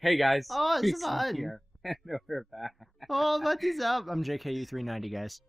Hey guys. Oh, it's Peace fun. Here. And we're back. Oh, what is up? I'm JKU390, guys.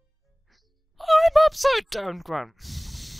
I'm upside down, Grunt.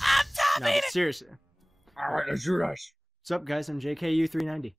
I'm No, but seriously. All right, let's do this. What's up, guys? I'm JKU390.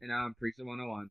And I'm Priest 101.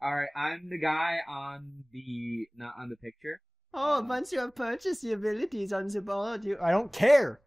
All right, I'm the guy on the not on the picture. Oh, um, once you have purchased the abilities on the board, you... I don't care!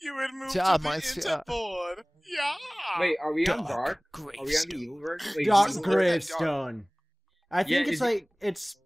You would move Yeah, to the mine's- yeah. interboard. Yeah. Wait, are we on Dark dark? Are we on the Gravestone. evil version? Wait, Dark Grave- version? Gravestone. I Yeah, think it's is it- like, it's,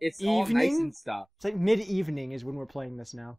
It's all nice Evening? and stuff. it's like mid-evening is when we're playing this now.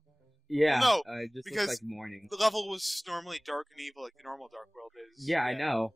Yeah. No, uh, it just because looks like morning. The level was normally dark and evil, like the normal Dark World is. Yeah, I know.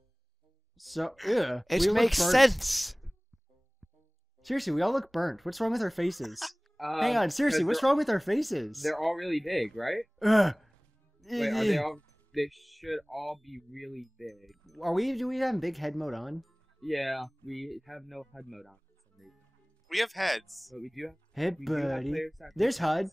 So, yeah, It we makes sense. Seriously, we all look burnt. What's wrong with our faces? Um, Hang on, seriously, what's wrong with our faces? They're all really big, right? Ugh. Wait, are they all? They should all be really big. Are we? Do we have big head mode on? Yeah, we have no HUD mode on for some reason, We have heads. but we do have. Hey, We do have buddy. There's HUD.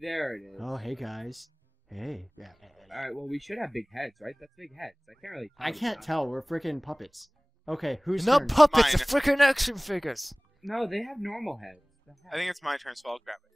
There it is. Oh, hey guys. Hey. Yeah. All right. Well, we should have big heads, right? That's big heads. I can't really. Tell I can't that. tell. We're freaking puppets. Okay, who's Not puppets, Mine. are freaking action figures. No, they have normal heads. The heck? I think it's my turn, so I'll grab it.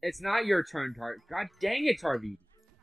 It's not your turn, Tar. God dang it, Tarvi.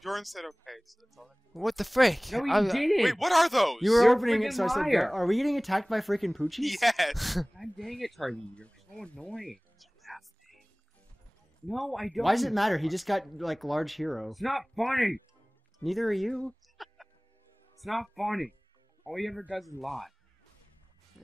Jordan said okay, so that's all. I... What the frick? No, he I- didn't. Wait, what are those? You were You're opening it, so I said, liar. "Are we getting attacked by freaking poochies?" Yes. God dang it, Tarvi. You're so annoying. No, I don't. Why does it matter? He just got like large hero. It's not funny. Neither are you. It's not funny. All he ever does is lie.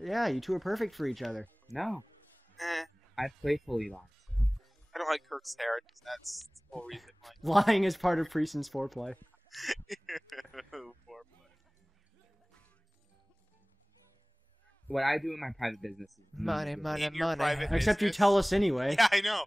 Yeah, you two are perfect for each other. No, eh, I playfully lie. I don't like Kirk's hair. That's, that's the whole reason. Like, Lying is part of Priest's foreplay. Poor boy. What I do in my private business is Money, money, In money. private- Except you tell us anyway. Yeah, I know.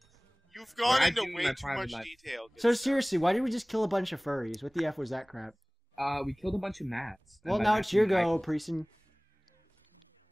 You've gone I into do in way my too private much life. detail. So sir. seriously, why did we just kill a bunch of furries? What the f was that crap? Uh, we killed a bunch of mats. Well, now it's your go, Prieston.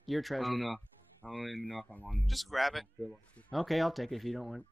Your treasure. I don't know. I don't even know if I'm on. Just grab it. Okay, I'll take it if you don't want.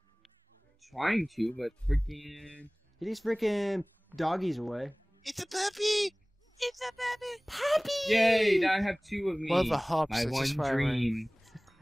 Trying to, but freaking. Get these freaking doggies away. It's a puppy. It's a puppy. Puppy! Yay! Now I have two of me. Well, the hops my are one dream.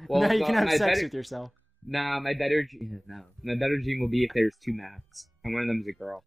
Well, now you the- can have my sex better, with yourself. Nah, my better dream. No, my better dream will be if there's two mats, and one of them's a girl.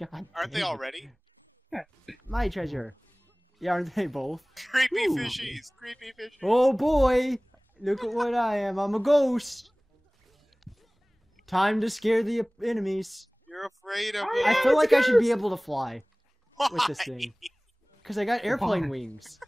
God Aren't they damn it. already? My treasure. Yeah, aren't they both? Creepy Ooh. fishies. Creepy fishies. Oh boy! Look at what I am. I'm a ghost. Time to scare the enemies. You're afraid of me. I feel like I should be able to fly with this thing. Because I got airplane Why? wings.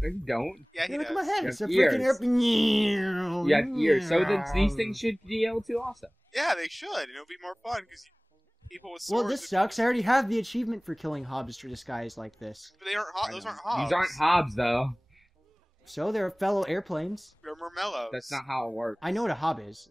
No, you don't. Yeah, he Yeah, look at does. my head. You It's a have freaking ears. airplane. You have ears, so then these things should be able to also. Yeah, they should. And it'll be more fun because people with Well, this sucks. I already have the achievement for killing hobs for disguise like this. But they aren't hot. Those aren't hobs. These aren't hobs, though. So they're fellow airplanes. They're mermellos. That's not how it works. I know what a hob is.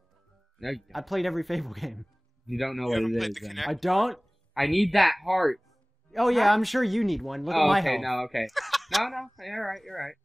No, you I don't. played every Fable game. You don't know You what haven't it played is. the I don't. I need that heart. Oh yeah, I'm sure you need one. Look oh, at my okay, health. no, okay. No, no, you're right, you're right.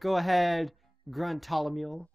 Go ahead, Gruntolomule.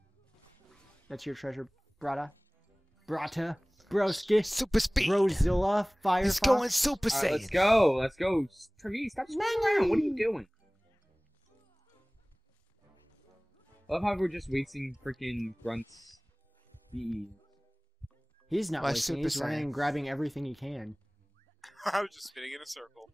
That's your treasure, Brata. Brata. Broski. Super speed. Brozilla. Firefox. He's going Super Alright, Saiyan. let's go, let's go. Travis, stop screwing around. What are you doing? I love how we're just wasting freaking grunts. speed. He's not My wasting. Super He's running and grabbing everything he can. I was just spinning in a circle.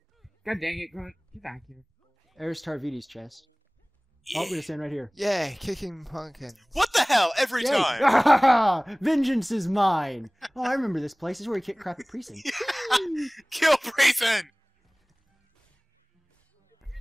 God dang it, grunt. Get back here. There's Tarvidi's chest. Oh, we're gonna stand right here. Yeah, kicking pumpkin. What the hell? Every Yay. time. Vengeance is mine. Oh, I remember this place. This is where we kick crap at precinct. Kill Grayson.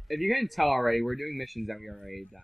If you can tell already, we're doing missions that we already done.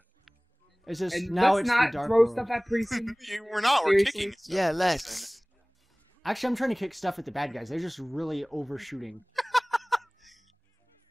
It's just And now let's it's not the dark throw world. stuff at precinct. We're not. We're kicking. Stuff Yeah, let's. Actually, I'm trying to kick stuff at the bad guys. They're just really overshooting.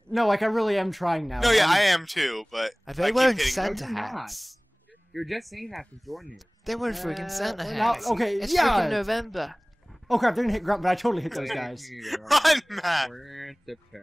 No, like I really am trying now. No, yeah, I'm- I am too, but Are I they keep wearing hitting them. Santa No, you're hats? You're just saying that for Jordan. is. They wearing freaking Uh, Santa well, now- hats. okay, It's yeah. freaking November. Oh crap! They're gonna hit grunt, but I totally hit those guys. Run, Matt.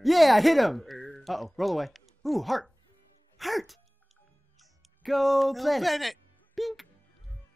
Yeah, I hit him. Uh oh, roll away. Ooh, heart, heart. Go planet. Planet. Bink.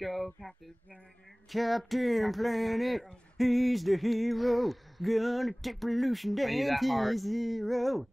Go, Captain Planet. Captain Planet. He's the hero. Gonna take pollution I down. He's the hero.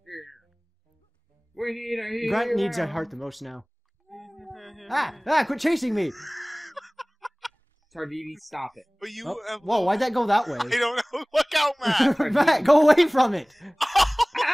We need a hero. Grunt needs that heart the most now. Ah! Ah! Quit chasing me! Tarvivi, stop it. But you Oh, have whoa! Why'd that go that I way? don't know. Look out, Matt. Matt, go away from it.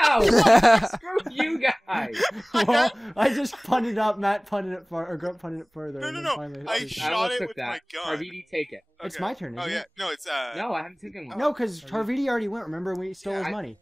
Ow! Screw you guys! well, I just punted up. Matt punted it far, or Grunt punted it further. No, and no, then no, finally I me. Shot almost it took with that. my gun. Tarvivi, take it. It's my turn. Oh isn't yeah, it? no, it's uh. No, I haven't taken one. No, because Tarvidi already went. Remember, we stole Yeah, his I- money.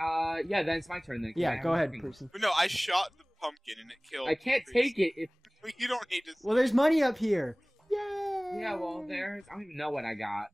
Uh, yeah, then it's my turn Then. Yeah, go ahead, person. But no, I shot the pumpkin and it killed. I can't the take it if. You don't need to. Well, there's money up here. Yay! Yeah, well, there's. I don't even know what I got.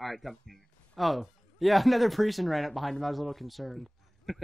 Alright, double finger. Oh, yeah, another person ran up behind him. I was a little concerned.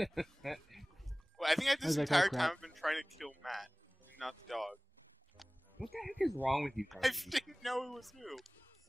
Well, I think I I this was like, oh, entire crap. time I've been trying to kill Matt, and not the dog. What the heck is wrong with you, I didn't know it was who.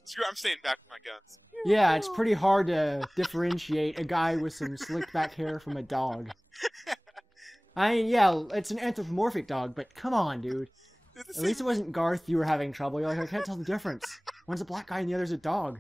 Screw. I'm staying back with my guns. Yeah, it's pretty hard to differentiate a guy with some slicked back hair from a dog. I mean, yeah, it's an anthropomorphic dog, but come on, dude. At same- least it wasn't Garth you were having trouble. You're like, I can't tell the difference. One's a black guy and the other's a dog.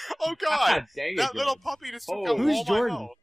Oh God! dang it, that little Jordan. puppy just Oh. took out Who's all Jordan? my health.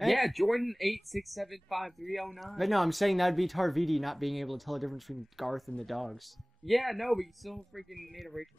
Yeah, Jordan eight six seven five three oh nine. But no, I'm saying that'd be Tarvidi not being able to tell the difference between Garth and the dogs. Yeah, no, but you still freaking made a racial.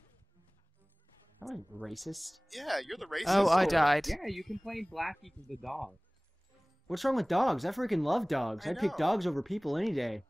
I wasn't racist. Yeah, you're the racist. Oh, I oh, died. Yeah, you can play Blackie to the dog. What's wrong with dogs? I freaking love dogs. I I'd pick dogs over people any day.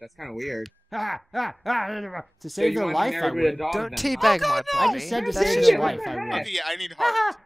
That's kind of weird. Ah, ah, ah, to save you their life, I married with a would. Don't then. teabag my I just said to save it. their life, I heck? would. Okay, yeah, I need heart.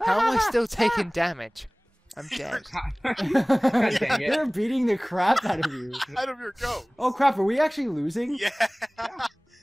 How am I still taking damage? I'm dead. God dang it. They're beating the crap out of you. Out of your ghost. Oh crap, are we actually losing? Yeah.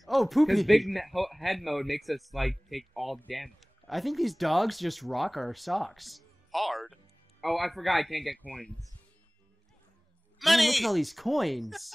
Oh, poopy. Because big ne- ho- head mode makes us like take all damage. I think these dogs just rock our socks. Hard. Oh, I forgot I can't get coins. Man, Money. look at all these coins.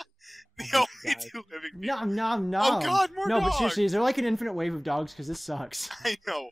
The Oh only my two living. Nom nom nom. Oh God, more No, but dogs. seriously, is there like an infinite wave of dogs? Because this sucks. I know.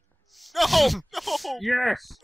No, no. Yes,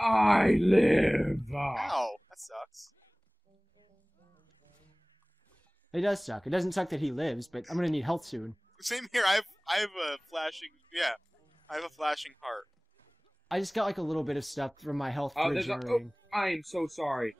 ah! I live. Ow, that sucks. It does suck. It doesn't suck that he lives, but I'm gonna need health soon. Same here. I have, I have a flashing. Yeah, I have a flashing heart. I just got like a little bit of stuff from my health Oh, there's a- regenerating. I am so sorry.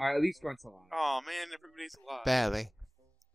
Alright, at least Grunt's alive. Oh man, everybody's alive. Barely.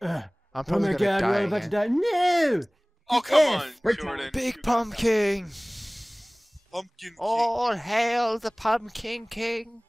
Ugh. I'm Oh my gonna god, die we're about to die. No! Oh come F. on, Break Jordan. Big You pumpkin. Pumpkin. King. All hail the pumpkin king.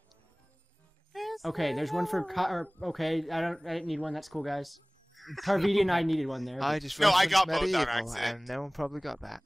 Okay, there's one for Ka- or, okay, I don't I didn't need one, that's cool guys. Tarvidi and I needed one there. I but- just No, I referenced got both on medieval, accident. and no one probably got that.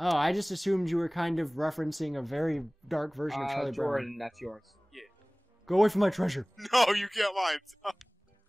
Oh, I just assumed you were kind of referencing a very dark version of Uh, Charlie Brown. Jordan, that's yours. Yeah. Go away from my treasure. No, you can't mine.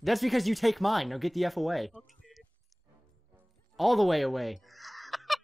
That's because you take mine. Now get the F away. okay. All the way away.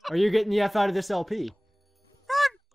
or you're getting the F out of this LP.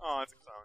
Oh, it's a clown.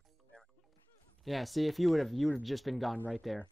Yeah, see if you would have you would have just been gone right there.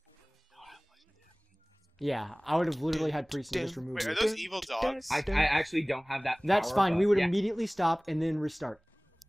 Yeah, I would have literally had Priest and just removed Wait, are those evil dogs? I, I actually don't have that. That's fine. but We would yeah. immediately stop and then restart.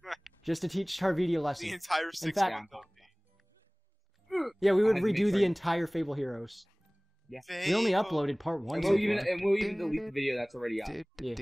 Just to teach Tarvidi a lesson. The lesson. entire six fact- Yeah, we would I had to make redo the entire Fable Heroes. Yeah. We only uploaded part one. And we'll even and we'll even delete the video that's already up. Yeah.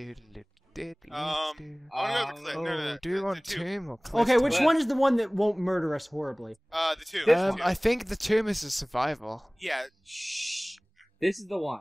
Um, I want to go to the. No, no, no. Oh, do you want the tomb or cliff Okay, which one is the one that won't murder us horribly? Uh, the two. Um. I think the tomb is a survival. Yeah. Shh. This is the one.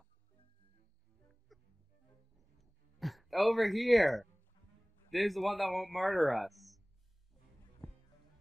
Over here. This is the one that won't murder us.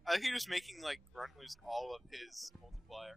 I think you're just making like Grunt lose all of his multiplier.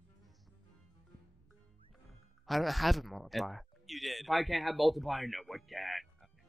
I don't have a multiplier. You did. If I can't have multiplier, no one can.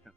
Okay.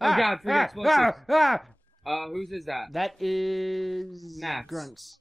Oh Ah, god, freaking ah, explosive. ah, ah! Uh, whose is that? That is Max. grunts.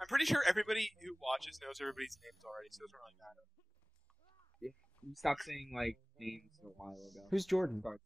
I'm pretty sure everybody who watches knows everybody's names already, so it doesn't really matter. You stopped saying like names a while ago. Who's Jordan? Sorry.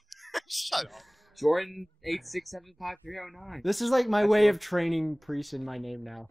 Shut up. Jordan eight six seven five three zero nine. This is like my That's way what- of training priests in my name now.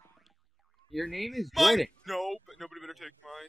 Your name is Mine. Jordan. No, but nobody better take my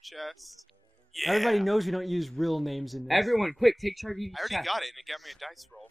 chest. Yeah. Everybody knows we don't use real names in this. Everyone, quick, take Charvini's I already chest. got it, and it got me a dice roll.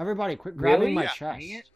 Everybody, quit grabbing Really? my Yeah. chest. Dang it.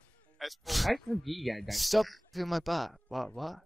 I forget you got a dice. Stop doing my butt. What? What?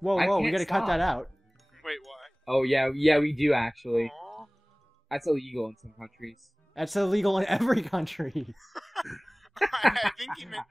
Whoa, whoa, we gotta cut that out. Wait, why? Oh yeah, yeah, we do actually. Aw. That's illegal in some countries. That's illegal in every country. I think he meant.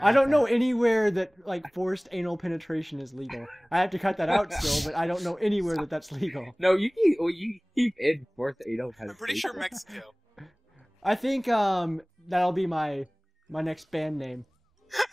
I don't know anywhere that like forced anal penetration is legal. I have to cut that out still, but I don't know anywhere that that's legal. No, you keep well, you keep in forced anal penetration. I'm pretty sure penetration. Mexico. I think um that'll be my my next band name.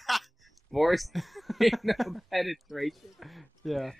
Forced anal penetration. Yeah.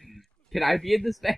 Can I be in this band?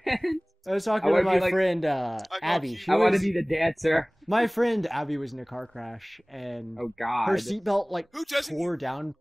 I was talking I to my like- friend uh, Abby. She I want to be the dancer. my friend Abby was in a car crash and Oh God. her seatbelt like Who doesn't? tore down.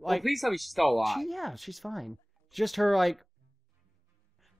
well, Like please tell me she's still alive. she, yeah, she's fine. Just her like.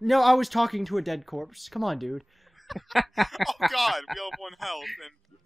No, I was talking to a dead corpse. Come on, dude. oh God, we all have one health and.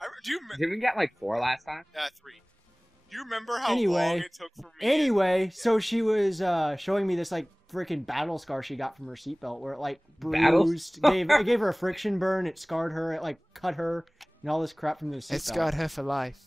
I, do you? Did we get like four last time? Uh, three. Do you remember how Anyway. long it took for me? Anyway, so she was uh, showing me this like freaking battle scar she got from her seatbelt, where it like bruised, gave it gave her a friction burn, it scarred her, it like cut her, and all this crap from the seatbelt. It scarred her for life.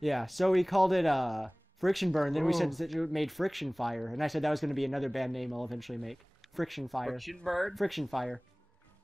Yeah, so we called it uh friction burn. Then we Oh. said that it made friction fire, and I said that was going to be another band name I'll eventually make. Friction fire. Friction burn. Friction fire.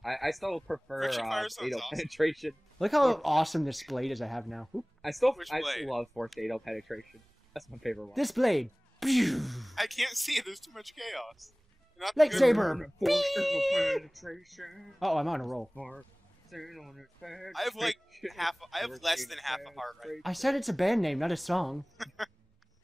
I, I still prefer Friction uh, fire sounds awesome. penetration. Look how awesome this blade is I have now. Oop. I still Which I blade? love forced anal penetration. That's my favorite one. This blade. Pew! I can't see. There's too much chaos. Not the Lightsaber. word. Forced anal penetration. Oh, I'm on a roll. I have, like, half. I have less than half a heart right. I said it's a band name, not a song.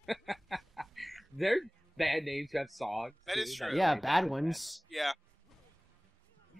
They're bad names who have songs. That too, true. Yeah, bad ones. Yeah.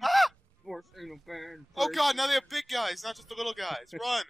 Ah! that. Forced anal penetration. Oh God! Now they have big guys, not just the little guys. Run!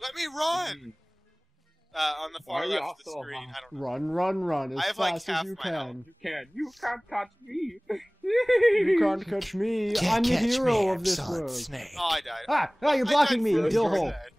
Let me run! Mm-hmm. Uh, on the far left of the screen. alive? I don't know. Run, run, run as I have, like, fast half as you my health. can. You can. You can't catch me. You can't catch me. Can't I'm the hero me, of this Solid world. Snake. Oh, I died. Ah, ah, you're blocking me, first, dill you're hole. dead.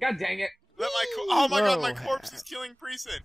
God dang it. Let my co- oh my God! My corpse is killing Precinct.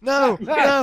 No, no, Ah,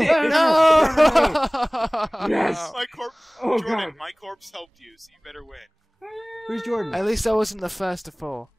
no! Yes. My corpse, Oh Jordan. God. My corpse helped you, so you better win. Who's Jordan? At least I wasn't the first to fall.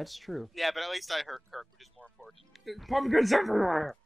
That's true. Yeah, but at least I hurt Kirk, which is more important. Pumpkins everywhere.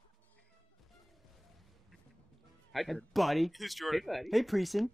Hi, Hey, buddy. Who's Hey, Jordan? buddy. Hey, Precinct.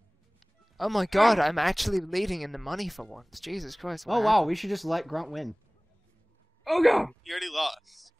Oh my god, I'm actually leading in the money for once. Jesus Christ. what Oh, wow, we should just let Grunt win. Oh God. You already lost.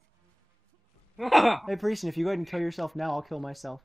Hey, Precinct, if you go ahead and kill yourself now, I'll kill myself.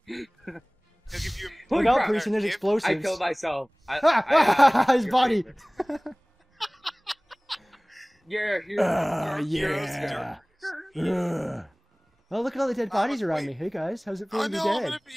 Shut. He'll give you. Holy Look out, crap. Precinct, there's explosives. I killed myself. I, I, I, his body. Yeah, here. Ah, here- yeah. here's- Ugh. Oh, look at all the dead Uh, bodies around wait. me. Hey, guys, how's it Oh feeling to no, be I'm dead? gonna be.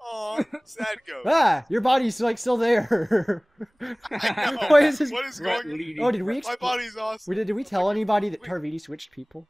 Aw, sad ghost. Ah, your body's like still there. I know. Why is this? What is going? leading. Oh, did we? My body's awesome. we did, did we tell anybody that Tarvidi switched people?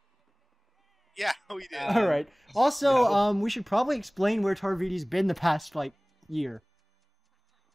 Yeah, we did. Uh, All right. Also, no. um, we should probably explain where Tarvidi's been the past like year.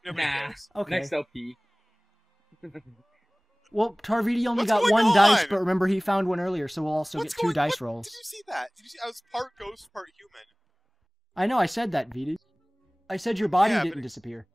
Nobody Nah. cares. Okay. Next LP. Well, Tarvidi only What's got going one dice, but remember he found one earlier, so we'll also What's get two going- dice what- rolls. Did you see that? Did you see? I was part ghost, part human. I know I said that, Vidi. I said your body Yeah, didn't it- disappear.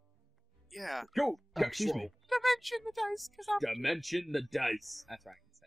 Yeah. Go. Oh, excuse me. Dimension the dice, cause I'm. Dimension the dice. That's right. I can say.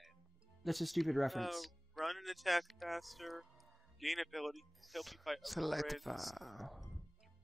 That's a stupid Uh, reference. Run and attack faster. Gain ability. Help you fight Select upgrades. file.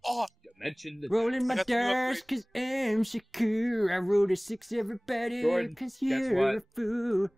Oh, Dimension the Rolling my got dice cause I'm secure. I rolled a six everybody Jordan, cause you're what? a fool.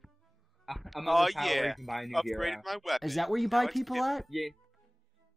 I- I'm Oh, on the yeah. you can buy a new upgraded hero. my weapon. Is that where you buy people different. at? Yeah.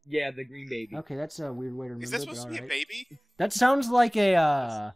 Yeah, the green baby. Okay, that's a weird way to remember Is that supposed to be a baby? That sounds like a, uh...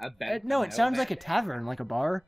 I uh, no, it sounds like a tavern, like a bar.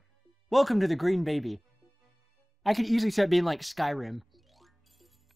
Welcome to the Green Baby. I could easily see it being like Skyrim.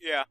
Yeah.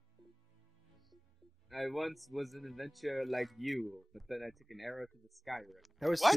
I once was an adventurer like you, but then I took an arrow to the Skyrim. That was What?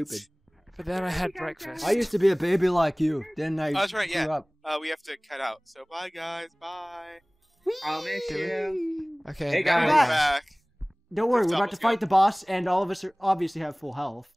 But then I had breakfast. I used to be a baby like you. Then I Oh, that's right, grew yeah. up. Uh, we have to cut out. So bye, guys. Bye. I'll miss Do you. Okay. Hey guys. We're Back. back. Don't worry, First we're about to let's go. fight the boss, and all of us are obviously have full health.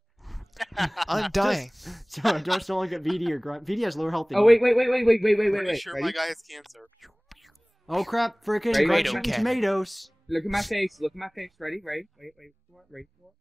I'm dying. So don't don't look at VD or Grunt. VD has lower health than Oh wait, wait, wait, wait, wait, wait, wait, wait, wait. sure Ready? my guy has cancer. Oh crap! Freaking Ready? Grunt shooting tomatoes. Look at my face. Look at my face. Ready? Ready? Wait, wait for it. Ready for it.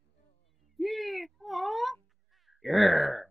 Yeah. Aww.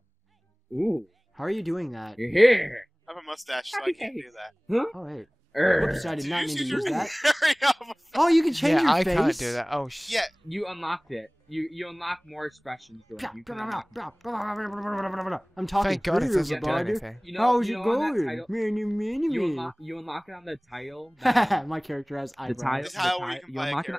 Yeah. Ooh. How are you doing that? Yeah. I have a mustache, so I can't do face. that. Oh wait. Whoops, I did Did not you mean see to your use that. area of a- Oh, you can change yeah, your I face. can't do that. Oh shit. Yeah, You unlocked it. You you unlock more expressions. Jordan. You can unlock- I'm talking Thank God it through doesn't do everybody. anything. You know, How's you it know going? title- Many, many, You unlock, you unlock it on the tile. that- My character has The eyebrows. title- the tile where you can you buy a unlock it-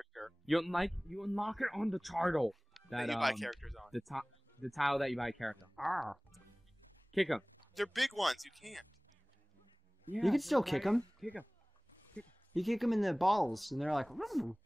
you unlock you unlock it on the title. That That you buy um, characters on. the ti- the tile that you buy a character. Ah. Kick him. They're big ones. You can't. Yeah, You can still kick him. Kick him. You kick them in the balls, and they're like, "Woo."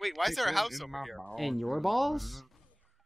Wait, why is there a house in over here? balls. In your balls?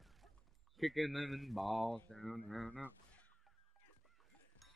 Kicking them in the balls. Down, down, down.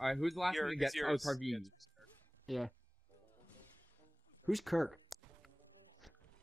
All right, who's the last Your- one to get? it's Oh, yours. Tarvi. who's Kirk?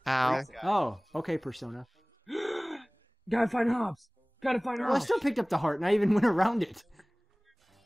Ow. Oh, okay, Persona. Gotta find Hobbs. Gotta find Well, I still picked up the heart, and I even went around it.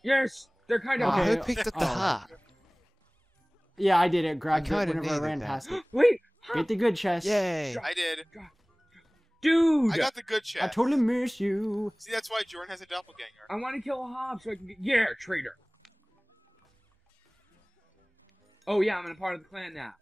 Yes, they're kind of. Oh, Okay. who picked up the Oh. heart? Yeah, I did it. Grabbed it whenever I ran that. past it. Wait, Get the good chest. Yay. I did. dude. I got the good chest. I totally miss you. See, that's why Jordan has a doppelganger. I want to kill Hobbs so I can get. Yeah, traitor. Oh yeah, I'm in a part of the clan now.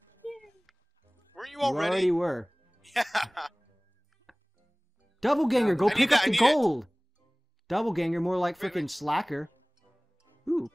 Weren't you You already? already were. Yeah. Double ganger, go I pick that, up I the need it. gold. Double ganger, more like Wait, freaking slacker. Ooh,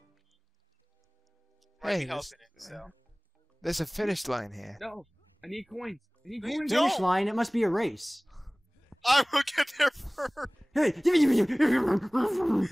Might Hey, health this- in it, so. There's a finish line here. No, I need coins. I need No, you coins. don't. finish line. It must be a race. I will get there first. Hey,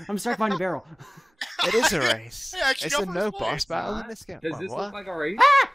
I'm stuck behind a barrel. It is a race. Hey, I actually Is got there first no place. boss battle in this game? Does this what? look like a race? Ah!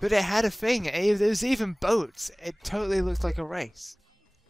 But it had a thing. There's even boats. It totally looked like a race.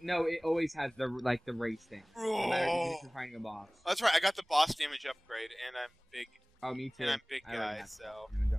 No, it always has the like the race thing. No matter Oh. if you're fighting a boss. That's right. I got the boss damage upgrade, and I'm big, Oh, me too. and I'm big I guy. So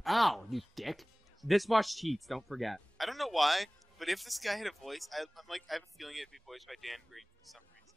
Ow, oh, you dick. This boss cheats. Don't forget. I don't know why, but if this guy had a voice, I, I'm like, I have a feeling it'd be voiced by Dan Green for some reason.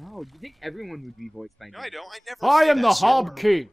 No, do you think everyone would be voiced by No, me? I don't. I never. I am the that. Hob King.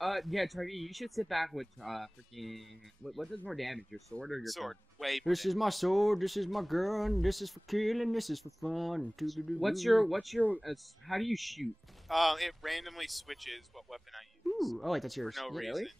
Uh, yeah, Tarvi, you should sit back with uh freaking. What, what does more damage, your sword or your Sword. Way. more This is my sword. This is my gun. This is for killing. This is for fun. Doo-doo-doo-doo. What's your what's your uh, how do you shoot? Um, it randomly switches what weapon I use Ooh, oh wait, that's for yours. no Really? reason.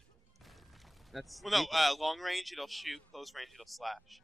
That's Well, no. stupid. Uh, long range it'll shoot. Close range it'll slash.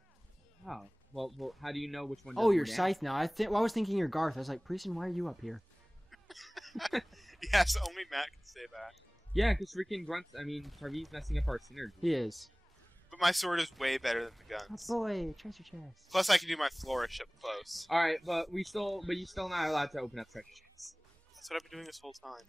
oh well, well, how do you know which one? Does Oh, more your scythe now. I think. Well, I was thinking you're Garth. I was like, Prieston, why are you up here? Yes, only Matt can say that. Yeah, because freaking grunts. I mean, Tarvi's messing up our synergy. He is. But my sword is way better than the guns. Oh boy, treasure chest. Plus, I can do my flourish up close. All right, but we still, but you still not allowed to open up treasure chests. That's what I've been doing this whole time.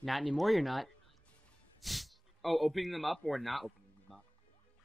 Not anymore. You're not. Oh, opening them up or not opening them up?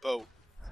Both.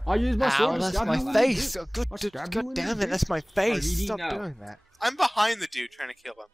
I use my Ow, sword to that's stab my you in the face. dick. Oh, good, I'll good, God damn the it, that's my face. RVD, Stop no. doing that. I'm behind the dude trying to kill him.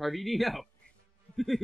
Tarvidi, no.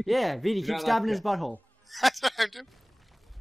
Yeah, Vidi, You're keep stabbing allowed his butthole. That's what I'm doing.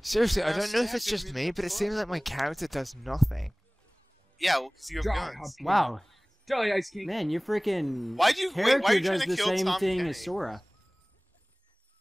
Seriously, I don't know if it's just me, but it seems like my character does nothing. Yeah, well, because you have God, guns. Wow, Jolly Ice King. man, your freaking why do you- wait, character why are you does to the kill same Tom thing Kenny? as Sora.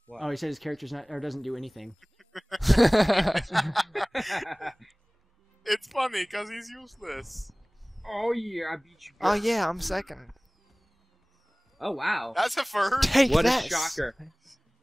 What? Oh, he said his character's not or doesn't do anything. It's funny because he's useless. oh yeah, I beat you. oh yeah, I'm second. Oh wow. That's a first. Take What a that. shocker.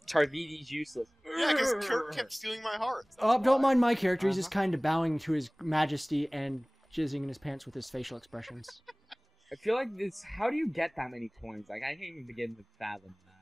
Tarvidi's useless. Yeah, because Kirk kept stealing my heart. Oh, don't mind my character. He's Uh-huh. just kind of bowing to his majesty and jizzing in his pants with his facial expressions. I feel like this. How do you get that many coins? Like I can't even begin to fathom that.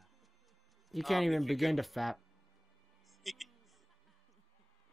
You can't Um, even you begin to fap.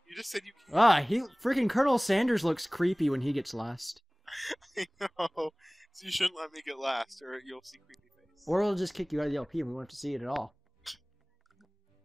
You just said you Can't. Ah, he freaking Colonel Sanders looks creepy when he gets last. can't know. So you shouldn't let me get last, or you'll see creepy face. Or he'll just kick you out of the LP and we won't have to see it at all.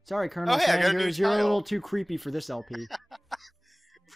Sorry, Colonel Oh, hey, I got a new Sanders, you're a little too creepy for this LP.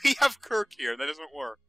We have Kirk here. That doesn't work.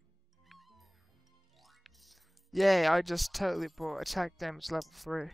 Yay, I just totally bought attack damage level 3.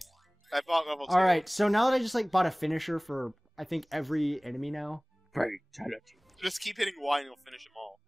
I bought level two. Alright, so now that I just like bought a finisher for I think every enemy now. Fatality. Just keep hitting Y and you'll finish them all.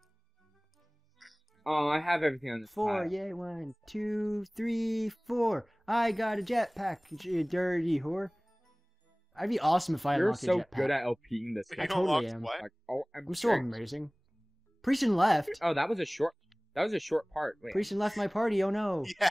Oh, I have everything on this Four, pile. yay, one, two, three, four. I got a jetpack, you dirty whore. I'd be awesome if I You're unlocked a so good at LPing this. You I totally unlocked am. Like, oh, I'm, I'm still very- amazing. Prieston left. Oh, that was a short. That was a short part. Wait, Prieston left my party, oh no. Yeah.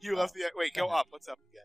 You left the. Wait, go up. What's up again?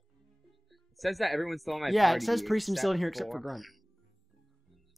it says that everyone's still in my yeah, party. it says Prieston's still in here except except for Grunt.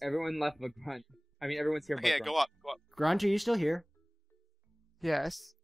Everyone left but Grunt. I mean, everyone's here but yeah, Grunt. go up, go up. Grunt, are you still here? Yes,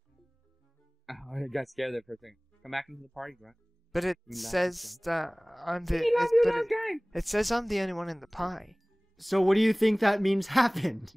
Oh, I got scared there for a second. Come back into the party, Grunt. but it You says that I'm the. We It, love you, but it, it says I'm the only one in the pie. So what do you think that means happened?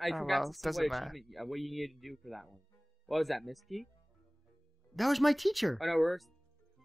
I Oh, forgot well, to doesn't what matter. what you needed to do for that one. What was that, Miss Key? That was my teacher. Oh no, where's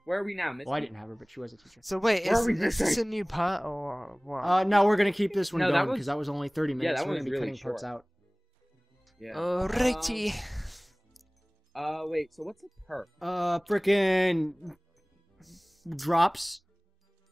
where are we now, Miss Well, I didn't have her, but she was a teacher. So wait, Where is, are we is this a new part or what? Uh, no, we're gonna keep this one No, going because that was only 30 minutes. Yeah, that we're gonna be really cutting parts short. out. Yeah. Alrighty. Uh, wait. So what's a perk? Uh, frickin' drops.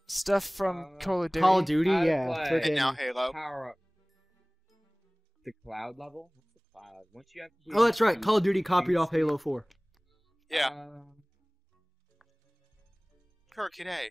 Stuff from Uh, Call of Duty. Call of Duty, I yeah. play- And now Halo. Power up. The cloud level. What's the cloud? Once you have. Oh, that's right. Call of Duty copied off Halo 4. Yeah, Um, Kirk, A.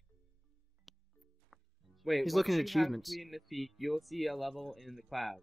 Wait, He's looking at achievements. Queen Mistpeak, you'll see a level in the clouds.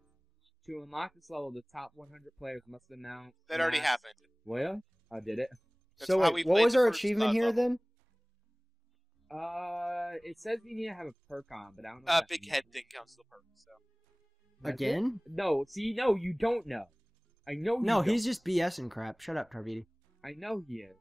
To unlock this level, the top 100 players must announce. That already happened. Well, I did it. That's so wait, what was our achievement here level. then? Uh, it says we need to have a perk on, but I don't know. Uh, if big means- head thing counts as a perk. So That's it? Again? No, see, no, you don't know. I know. You No, don't. he's just BSing crap. Shut up, Tarvidi. I know he is.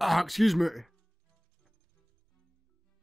Ah, excuse me.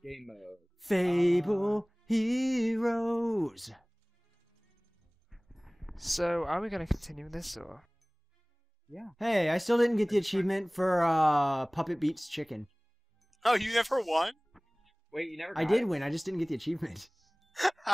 Game mode. Fable Heroes. So are we gonna continue this or? Yeah. Hey, I still didn't get the achievement for uh Puppet Beats Chicken. Oh, you never won? Wait, you never. I did it? win, I just didn't get the achievement.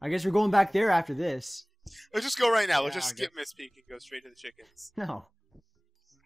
I guess we're going back there after this. Let's just go right now. Let's Yeah, just I skip Mistpeak and go straight to the chickens. No.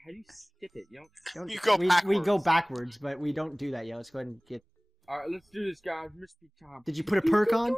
How do you skip it? You don't. Don't, You go we, we go backwards. backwards, but we don't do that yet. Let's go ahead and get. All right, let's do this, guys. Mr. Tom. Did you put a perk on?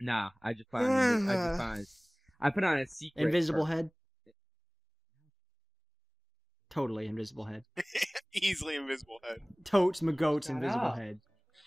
Nah, I just put on. I just put on. I put on a secret. Invisible perk. head? Totally invisible head. Easily invisible head. Totes McGoat's Shut invisible up. head.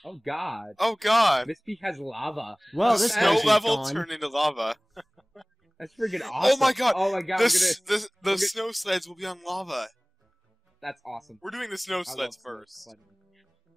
Oh God. Oh God! Mistpeak has lava. Well, the this snow guy's level gone. turned into lava. That's freaking oh, awesome. Oh my God! Oh my God. the we're gonna- the, the snow sleds will be on lava. That's awesome. We're doing the snow sleds first. sledding.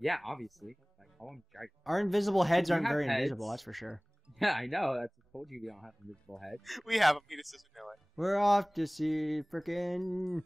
Yeah, obviously. Like, oh, I'm giant. Our invisible heads aren't very heads. invisible, that's for sure. Yeah, I know. That's I told you we don't have invisible heads. We have them. He just doesn't know it. We're off to see frickin'.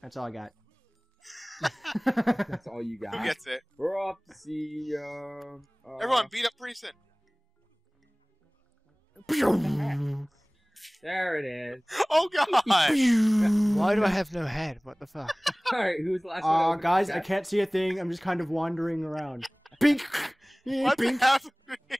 That's all I got. That's all you got. Who gets it? We're off to see. Um, uh, Everyone, beat up Preeson. There it is. Oh God! Why do I have no head? What the fuck? All right, who's the last one? Uh, open guys, I can't see a thing. I'm just kind of wandering around. Bink! Yeah, What bink! happened?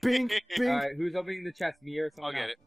Bink! Bink! right, who's opening the chest? Me or someone I'll get else? it.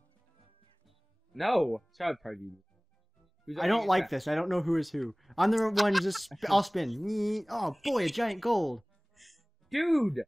No, shut up, Parvati. Who's I don't like chest? this. I don't know who is who. I'm the one just. Sp- I'll spin. Oh boy, a giant gold. dude.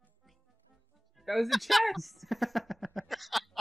That was a chest.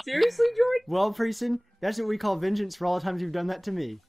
Seriously, Jordan? well, Preeson, that's what we call vengeance for all the times you've done that to me.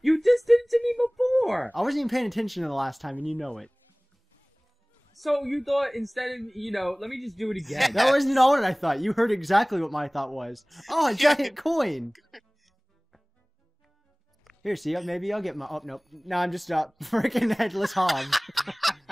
You just did it to me before. I wasn't even paying attention the last time, and you know it. So you thought instead of you know, let me just do it again. That wasn't at all what I thought. You heard exactly what my thought was. Oh, a giant coin. Here, see, maybe I'll get my. Oh, nope. No, I'm just a freaking headless hog.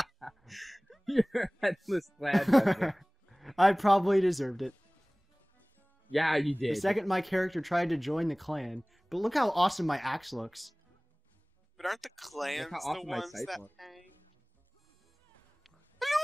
You're a headless lad. I probably deserved it. Yeah, you did. The second my character tried to join the clan, but look how awesome my axe looks. But aren't the clans the awesome my ones sight that looks. pay?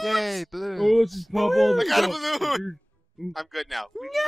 Yay, blue. Oh, let's just pop all the I got a balloon! I'm good now. We, we quit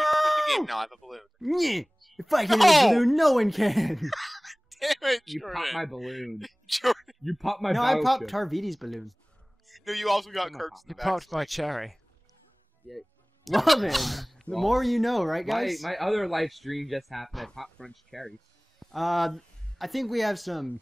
the game now. I have a balloon. Nyeh. If I can No! hit a balloon, no one can. Damn it, You Jordan. popped my balloon. Jordan. You popped my no, I popped battleship. Tarvidi's balloon. No, you also got Come on, Kirk's. Pop. You popped my cherry. Well then, the Well, more you know, right, My, guys? my other live stream just happened. I popped French cherries. Uh, I think we have some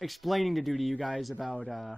explaining to do to you guys about. uh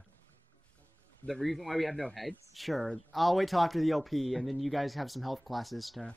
The reason why we have no heads? Sure, I'll wait till after the LP, and then you guys have some health classes to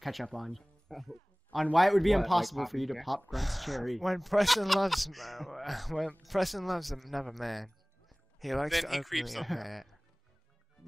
catch up on. Oh. On why it would be What, like impossible for you to pop Grunt's cherry. When Preston loves uh, when Preston loves another man, he likes Then to he creeps on admit.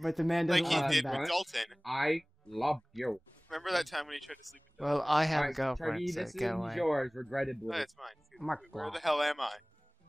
But the man doesn't Like he love him did back. with Dalton. I love you. Remember that time when he tried to sleep with Dalton? Well, I have a Alright, girlfriend, Charlie, so this go is away. yours. Regrettably. Oh, that's mine. Mark Where the hell am I?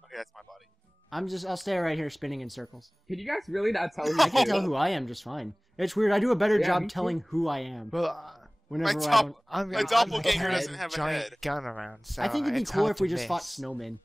Okay, that's my body. I'm just. I'll stay right here spinning in circles. Can you guys really not tell who I can tell who I am just fine. It's weird. I do a better Yeah, me job too. telling who I am. Well, uh, Whenever My I top- don't. I'm, My I'm doppelganger carrying doesn't have a giant head. gun around, so I think it'd be it's cooler hard if we to just fought miss. snowmen.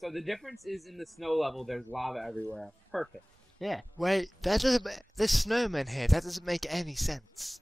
So the difference is in the snow level. There's lava everywhere. Perfect. Yeah. Wait, that doesn't. ma- There's snowmen here. That doesn't make any sense.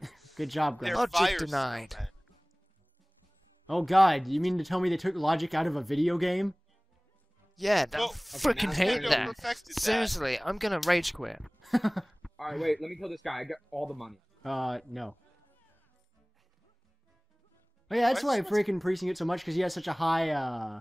Good job, They're Grunt. Logic fire denied. snowmen. Oh God, you mean to tell me they took logic out of a video game? Yeah, I Well, freaking now hate that. perfected that. Seriously, I'm gonna rage quit. All right, wait. Let me kill this guy. I got all the money. Uh, no. Oh yeah, that's Why why does- freaking Priesting it so much because he has such a high uh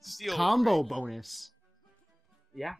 Steal combo bonus. Yeah.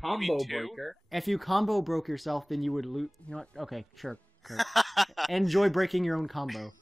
Combo breaker. If you combo broke yourself, then you would loot. You know what? Okay, sure. Kurt. Enjoy breaking your own combo.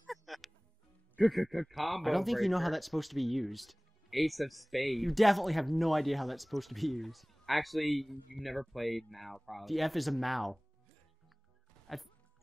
Combo. I don't think you know how that's supposed to be used. Ace of spades. You definitely have no idea how that's supposed to be used. Actually, you've never played now, probably. The F is a Mao.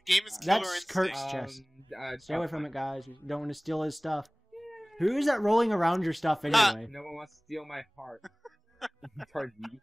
Game is killer That's instinct. Kurt's chest. uh, Stay away from it, guys. You don't want to steal his stuff. Who is that rolling around your stuff Ah. anyway? No one wants to steal my heart. Targini.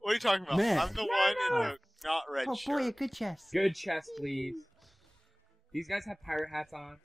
What are you talking about? Man. I'm the one in the not red Oh shirt. boy, a good chest. Good chest, please. These guys have pirate hats on.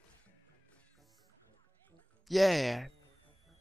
Yeah.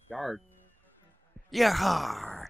Yard. Yahar!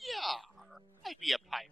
Yeah, I'd be a pirate.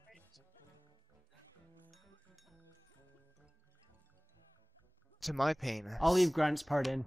To my pain. I'll leave Grunt's part in.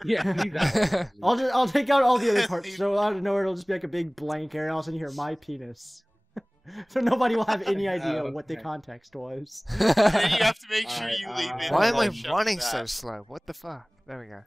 Yeah, that. I'll just, I'll take out all the other parts. Leave- so out of nowhere, it'll just be like a big blank area. and All of a sudden, you hear my penis. so nobody will have any idea Oh, what the context was. And then you have to make sure Alright, you uh, leave. Why am I running so slow? What the fuck? There we go.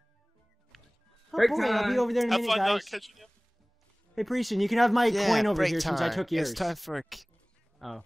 Oh Break boy, I'll be over there in a Have minute, fun not guys. catching you. Hey, Prieston, you can have my yeah, coin over here time. since I took yours. It's time for a, k- Oh,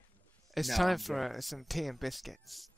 it's No, time I'm for uh, some tea and biscuits.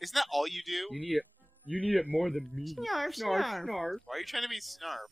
Isn't that all you do? You need it. You need it more than me. Snarf, Snarf, snarf. snarf. Why are you trying to be snarf?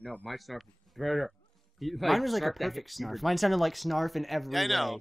No, my snarf is better. He, mine was like a perfect snarf. Mine sounded like snarf in every Yeah, I know. way.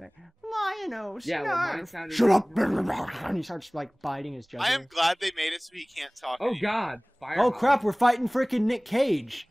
Like, Lion-O, Yeah, well, mine snarf. sounded Shut like- up! And he starts like biting his jugular. I am glad they made it so he can't talk. Oh anymore. God! Fire. Oh crap, we're fighting freaking Nick Cage.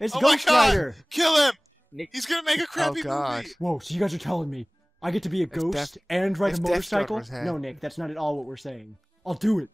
It's Oh my Ghost God. Rider. Kill him! Nick, He's gonna make a crappy oh, God. movie. Whoa, so you guys are telling me I get to be a If ghost Death- and ride a if Death Guard motorcycle? No, Nick, that's not at all what we're saying. I'll do it.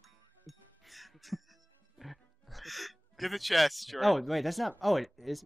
Give the chest, Jordan. Oh, wait, that's not. Oh, it is.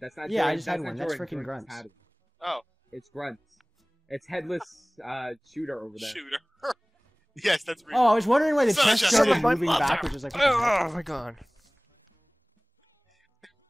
that's not. Yeah, I Jordan, just had not one. That's freaking Jordan's grunts. had it. Oh, It's grunts. It's headless uh, shooter over there. shooter. yes, that's real. Oh, I was wondering why the Son chest a- started Son of my moving mother. backwards. I was like, what the heck? Oh my god.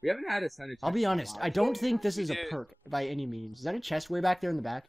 We haven't had a son of I'll be chest in a honest. I don't think this is a perk by any means. Is that a chest way back there in the back?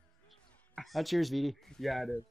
That's yours, VD. Yeah, it is.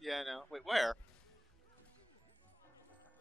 Yeah, I know. Wait, where?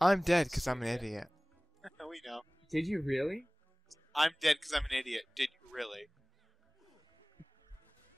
I'm dead because I'm an idiot. we know. Did you really? I'm dead because I'm an idiot. Did you really?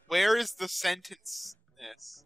Where is the sentence? This.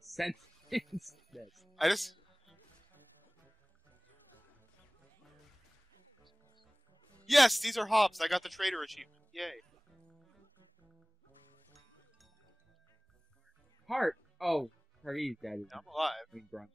Sentence. this. I just. Yes, these are hobs. I got the trader achievement. Yay. Heart. Oh, Hardy's dead. isn't I'm alive. I mean, grunt.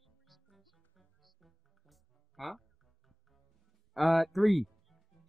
Huh? Uh, three,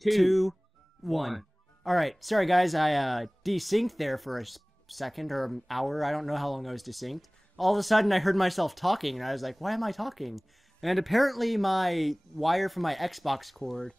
two, Two, one. one. All right, sorry guys, I uh, desynced there for a second or an hour. I don't know how long I was desynced. All of a sudden, I heard myself talking, and I was like, "Why am I talking?" And apparently, my wire from my Xbox cord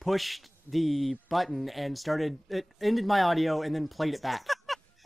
pushed the button and started. It ended my audio and then played it back.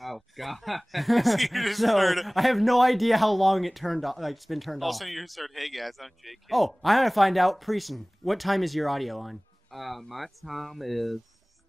Oh God. so heard- I have no idea how long it turned off. Like it's been turned All of a off. sudden you just heard, "Hey guys, I'm JK." Oh, I gotta find out, Preeson. What time is your audio on? uh, my time is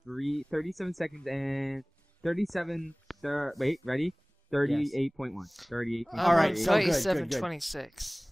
three thirty-seven seconds and 37. Thir- wait, ready? 38.1. 38. I'm All right, on so good, good, good. 26.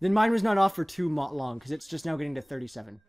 Then mine was not off for too mo- long because it's just now getting to 37.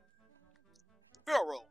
Barrel roll.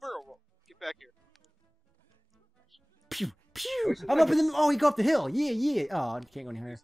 Barrel roll. Get back here. Pew, Oh, pew. I'm like up in the. Oh, he go up the hill. Yeah, yeah. Oh, I can't go any higher.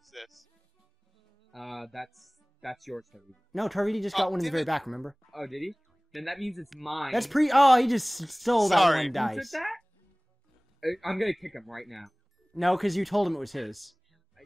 Uh, that's that's yours, Toby. No, Tarvidi just Oh, got one in the very it. back. Remember? Oh, did he? Then that means it's mine. That's pre. Oh, he just stole that Sorry. one Who dice. took that? Uh, I'm gonna kick him right now. No, because you told him it was his.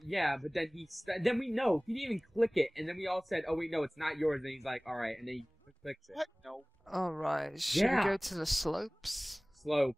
Yeah, but then he st- then we know he didn't even click it, and then we all said, "Oh wait, no, it's not yours." And he's like, "All right," and then he clicks it. What? No. Alright, should Yeah. we go to the slopes? Slow.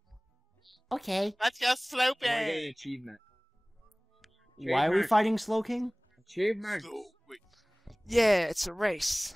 Okay. Let's go I want get an sloping. achievement. Why are we fighting Slow King? Achievement. Slow. Yeah, it's a race.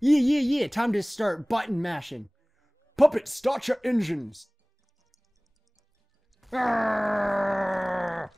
Yeah, yeah, yeah. Time to start button mashing. Puppet, start your engines. Arrgh.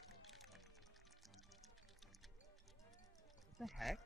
What the heck?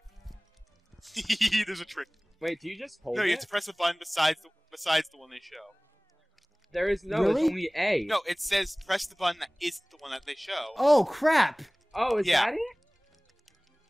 There's a trick. Wait, do you just hold No, you it? have to press a button besides the besides the one they show. There is no. Really? It's only A. No, it says press the button that isn't the one that they show. Oh crap! Oh, is Yeah. that it?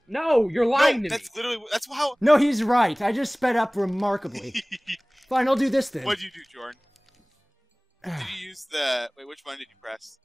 No, you're lying no, to that's me. That's literally that's how. No, he's right. I just sped up remarkably. Fine, I'll do this then. What'd you do, Jordan? Did you use the wait? Which button did you press?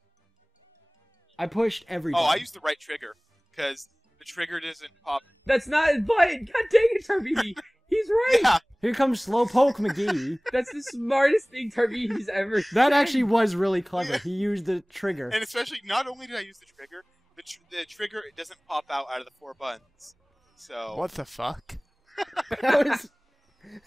I pushed every. Oh, I used the right trigger because the trigger doesn't pop. That's not his button. God dang it, Tarviti. He's right. Yeah, Here comes Slowpoke McGee. That's the smartest thing Tarviti's ever. That actually was really clever. He used the trigger. and especially not only did I use the trigger, the tr- the trigger it doesn't pop out out of the four buttons. So What the fuck? That was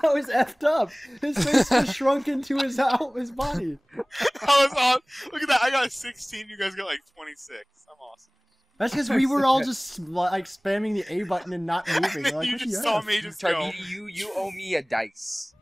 that was effed up. His face was shrunk into his out his body. I was on. Look at that! I got 16. You guys got like 26. I'm awesome. That's because we were all just like spamming the A button and not moving. We're like, you just the saw F? me just go. You you owe me a dice.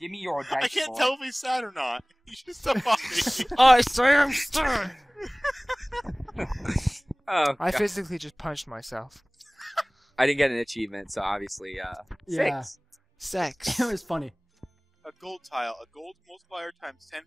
Give me your dice. I can't boy. tell if he's sad or not. He's just so funny. I say I'm stern! Oh, I God. physically just punched myself. I didn't get an achievement, so obviously, uh, Yeah. six. Sex. It was funny. A gold tile, a gold multiplier times 10%,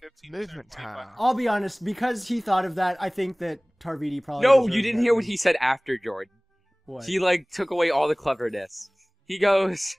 15 Movement tile. I'll be honest, because he thought of that, I think that Tarviti probably. No, you didn't hear what he said after Jordan. What? He like took away all the cleverness. He goes,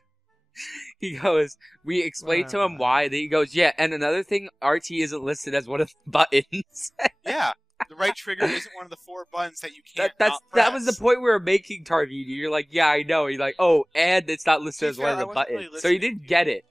he goes. We explained to him why. Then he goes, yeah. And another thing, RT isn't listed as one of the buttons. Yeah, the right trigger isn't one of the four buttons that you can't. that that's not that was the press. point we were making Tarviti. You're like, yeah, I know. You're like, oh, and it's not listed To as one of the I wasn't really buttons, so you didn't get it.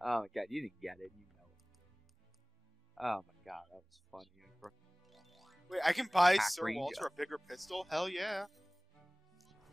Oh my god, you didn't get it. You know. it. Oh my god, that was funny. Wait, I can buy Pack Sir Ranger. Walter a bigger pistol? Hell yeah.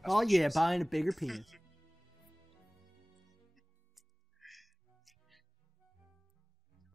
That's Oh yeah, buying a bigger penis.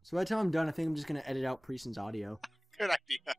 So by the time I'm done, I think I'm just gonna edit out Preston's audio. Good idea.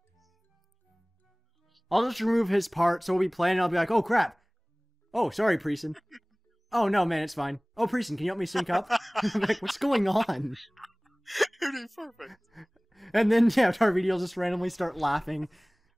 I'll just remove his part, so we'll be playing. and I'll be like, "Oh crap! Oh, sorry, Preston. Oh no, man, it's fine. Oh, Preston, can you help me sync up?" I'm like, "What's going on?" You're doing perfect. And then yeah, Tarviti will just randomly start laughing,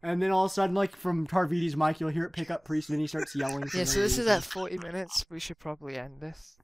and then all of a sudden, like from Tarviti's mic, you'll hear it pick up Preston, and he starts yelling. Yeah, so this is at 40 minutes. We should probably end this.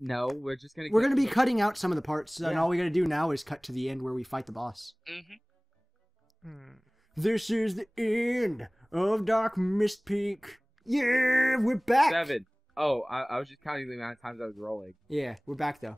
No, we're just gonna. We're gonna be the- cutting out some of the parts, and all we gotta do now is cut to the end where we fight the boss. Mm-hmm. Hmm. This is the end of Dark Mistpeak. Yeah, we're back. seven. Oh, I, I was just counting the amount of times I was rolling. Yeah, we're back though.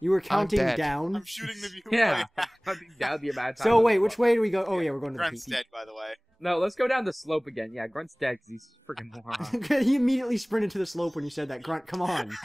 You were counting dead. down. I'm shooting the view. Yeah, counting down the amount of times. So wait, which way do we go? Oh yeah, we're going to the Grunt's peak. dead, by the way. No, let's go down the slope again. Yeah, Grunt's dead because he's freaking moron. he immediately sprinted to the slope when you said that. Grunt, come on.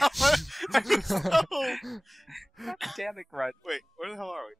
Damn it, Grunt. Wait, where the hell are we?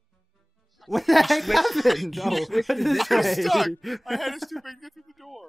What the heck switched- happened? you Oh, switched to this this way. stuck. I had a stupid get through the door.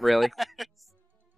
Really?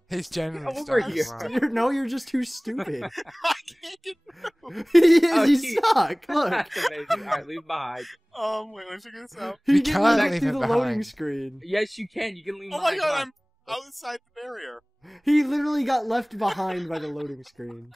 He's generally Over stuck here. You're, no, you're just too stupid. I can't get through. he is. Oh, he's he- stuck. Look. That's amazing. All right, leave behind. Um, wait, let me figure this out. He We didn't can't back leave through him the loading screen. Yes, you can. You can leave him Oh my god, Come I'm outside the barrier. He literally got left behind by the loading screen.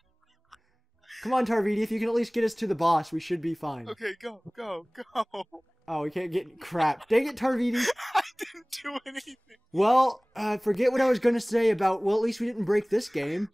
Come on, Tarviti, if you can at least get us to the boss, we should be fine. Okay, go, go, go. Oh, we can't get crap. Dang it, Tarviti. I didn't do anything. Well, uh, forget what I was gonna say about. Well, at least we didn't break this game.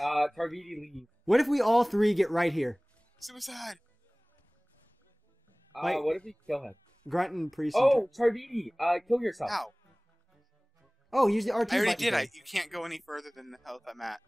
Uh, Tarviti leave. What if we all three get right here? Suicide. Uh, Wait. what if we kill him? Grunt and Priest. Oh, Tarviti, uh, kill yourself. Ow. oh, use the RT I already did. thing. I. You can't go any further than the health I'm at.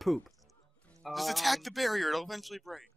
Poop. Just attack the barrier. It'll eventually break.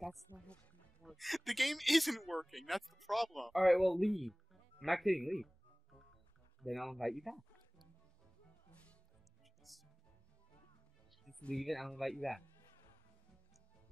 That's not how it works. The game isn't working. That's the problem. All right, well, leave. I'm not kidding. Leave. Then I'll invite you back. Just leave it. I'll invite you back.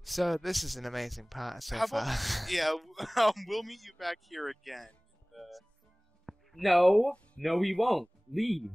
So this is an amazing part so How far. about yeah? Um, we'll meet you back here again. Uh, No, no, we won't. Leave.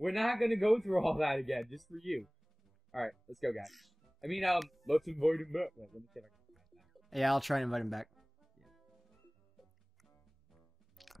We're not gonna go through all that again, just for you. All right, let's go, guys. I mean, um, let's invite him back. Wait, let me see if I can Yeah, I'll try and invite him back.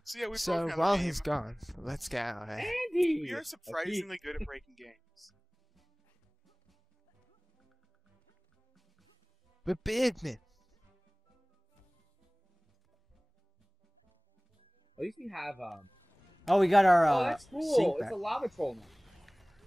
so yeah, we so while game. he's gone, let's go. out. Andy. we are surprisingly good at breaking games. But Beardman, At least we have um. Oh, we got our. Uh, oh, that's sync cool. back. It's a lava troll now.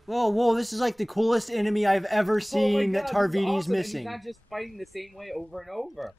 Whoa, whoa! This is like the coolest enemy I've ever Oh my seen that God, this is Tarviti's awesome, and missing. He's not just fighting the same way over and over.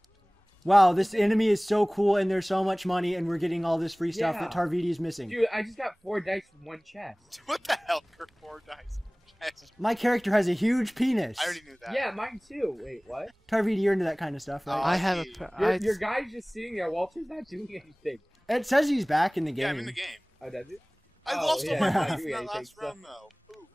Wow, this enemy is so cool, and there's so much money, and we're getting all this free stuff that Yeah. Tarviti's missing. Dude, I just got four dice from one chest. What the hell? Kirk four dice. And one chest? My character has a huge penis. I already knew that. Yeah, mine too. Wait, what? Tarviti, you're into that kind of stuff, right? Oh, I have a. see. Your, your guy's just sitting there. Walter's not doing anything. It says he's back in the game. Yeah, I'm in the game. Oh, does it? I Oh, lost all my I'm money not from that last so- round though. Ooh,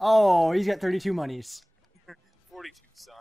Oh, he's got 32 monies. 42, son.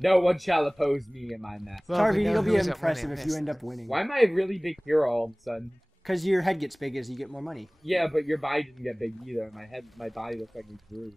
No one shall oppose me in my mess. Well, we Tarviti, know it'll be impressive if you end up winning. Why am I a really big hero all of a sudden? Because your head gets big as you get more money. Yeah, but your body didn't get big either. My head, my body looks like it grew.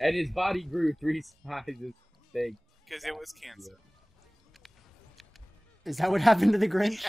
And his body grew three sizes big. Because it was cancer. Is that what happened to the Grinch?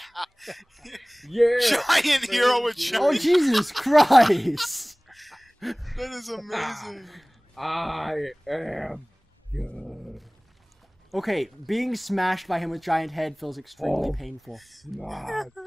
Yeah. Giant hero with giant. Oh. Jesus Christ! That is amazing. I am good. Okay, being smashed by him with giant head feels extremely Oh. painful. Smart.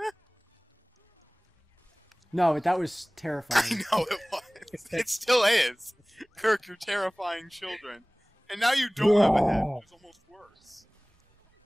No, that was terrifying. I terrifying. know it was. It still is. Kirk, you're terrifying children. And now you don't have a head. It's almost worse.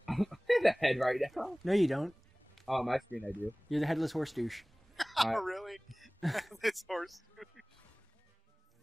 I have a head right now. No, you don't. Oh, on my screen I do. You're the headless horse douche. Uh, Oh, really? this horse. Douche.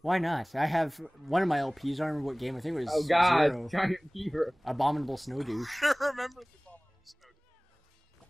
Why not? I have one of my LPs. I don't remember what game. I think it was Oh God, Zero. giant fever. Abominable snow douche. I remember the abominable snow.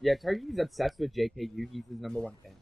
Yeah, Target's obsessed with JKU. He's his number one fan.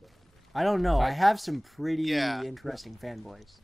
I don't know. I have some pretty Yeah. interesting fanboys.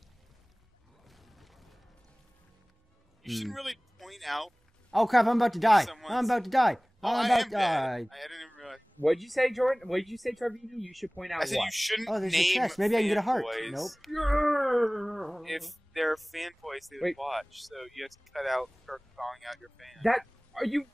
You shouldn't really point out. Oh crap! I'm about to die. Someone's- I'm about to die. Oh, I'm I about am to dead. die. I didn't even realize. What'd you say, Jordan? What'd you say, Tarviti? You should point out I said what? you shouldn't Oh, there's a name chest. Maybe I can get a heart. fanboys Nope. If they're fanboys, they would Wait. watch. So you have to cut out Kirk calling out your fans. That are you?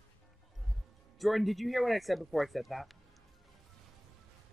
Jordan, did you hear what I said before I said that?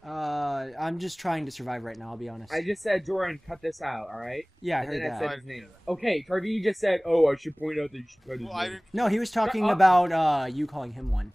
Uh, I'm just trying to survive right now. I'll be honest. I just said, Jordan, cut this out, all right? yeah, I and heard then I that. said his name. Okay, Tarviti just said, "Oh, I should point out that you should cut his well, I name." didn't. No, he was talking Shut up. about uh you calling him one.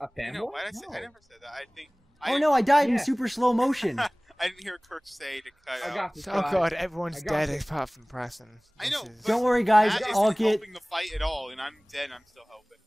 A I fanboy? know. Why did I say? I No. never said that. I think. Oh I didn't- no, I died in Yeah. super slow motion. I didn't hear Kirk say to cut I out. got this. Oh guy. god, everyone's I got dead this. apart from Preston. I This know, is- Don't worry, guys. That isn't I'll get. helping the fight at all, and I'm dead. I'm still helping.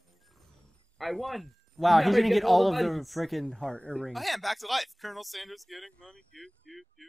I won. Wow, he's gonna get get all all of the freaking heart or rings. Oh yeah, I'm back to life. Colonel Sanders getting money. You, you, you.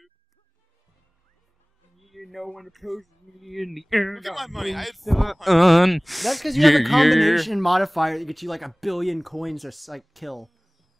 You know when to opposes me in the air. Look at my money. I had Uh, 400. That's because you have a Yeah, combination modifier that gets you like a billion coins or like kill.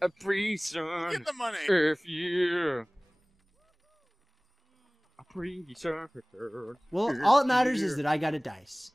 A prison. Get the money. If you. A prison. Well, all that matters is that I got a dice.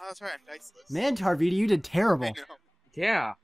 Oh, that's right. I'm diceless. Man, Tarviti, you did I terrible. know. Yeah.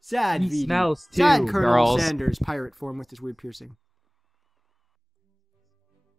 Sad He VD. smells too, Sad Colonel girls. Sanders, pirate form with his weird piercing.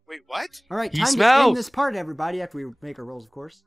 Wait, what? All right, He time to smells. end this part, everybody. After we make our rolls, of course.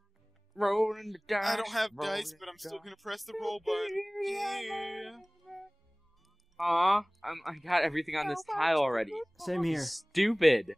Rolling the dice. I don't have rolling dice, but I'm still dice. gonna press the roll button. Yeah. Aw, I'm, I got everything on this tile already. Same here. Stupid.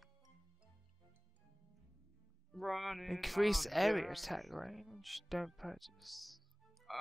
Running Increase on area the- attack range. Don't purchase.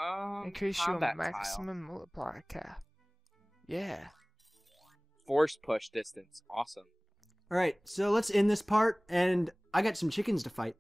Um, Increase your combat maximum multiplier cap. Yeah. Force push distance. Awesome. All right, so let's end this part, and I got some chickens to fight.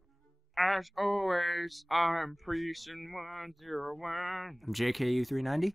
As always, I'm Preson 101. I'm JKU390.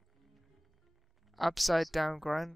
Upside down grunt.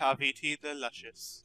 Tarviti the Luscious.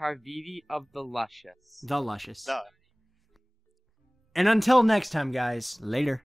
Tarviti of the Luscious. The Luscious. The. And until next time, guys, later.